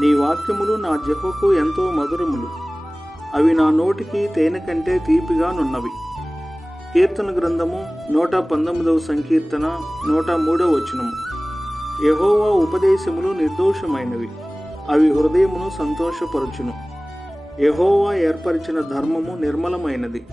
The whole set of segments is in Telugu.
నీ వాక్యములు నా జహకు ఎంతో మధురములు. అవి నా నోటికి తేనె కంటే తీపిగానున్నవి కీర్తన గ్రంథము నూట పంతొమ్మిదవ సంకీర్తన నూట మూడవ వచనము. యహోవా ఉపదేశములు నిర్దోషమైనవి. అవి హృదయమును సంతోషపరచును. యహోవా ఏర్పరిచిన ధర్మము నిర్మలమైనది.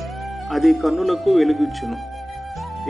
అది కన్నులకు వెలుగుచ్చును.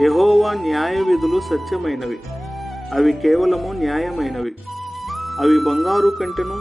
యహోవా న్యాయ విధులు సత్యమైనవి. అవి కేవలము న్యాయమైనవి. అవి బంగారు కంటెను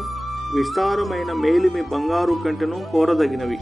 విస్తారమైన మేలిమి బంగారు కంటెను కోరదగినవి.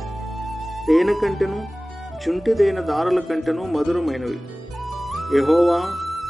తేనె కంటెను చుంటిదైన దారుల కంటెను మధురమైనవి. యహోవా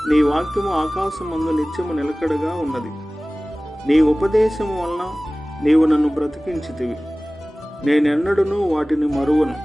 నీ వాక్యము ఆకాశమందు నిత్యము నిలకడగా ఉన్నది. నీ ఉపదేశము వలన నీవు నన్ను బ్రతికించితివి. నేనెన్నడూనూ వాటిని మరువను.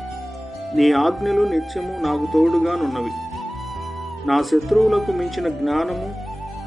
నీ ఆజ్ఞలు నిత్యము నాకు తోడుగానున్నవి. నా శత్రువులకు మించిన జ్ఞానము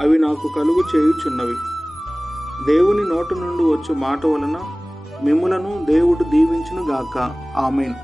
అవి నాకు కలుగు చేయుచున్నవి. దేవుని నోటు నుండి వచ్చు మాట వలన మిమ్ములను దేవుడు దీవించును గాక ఆమెన్.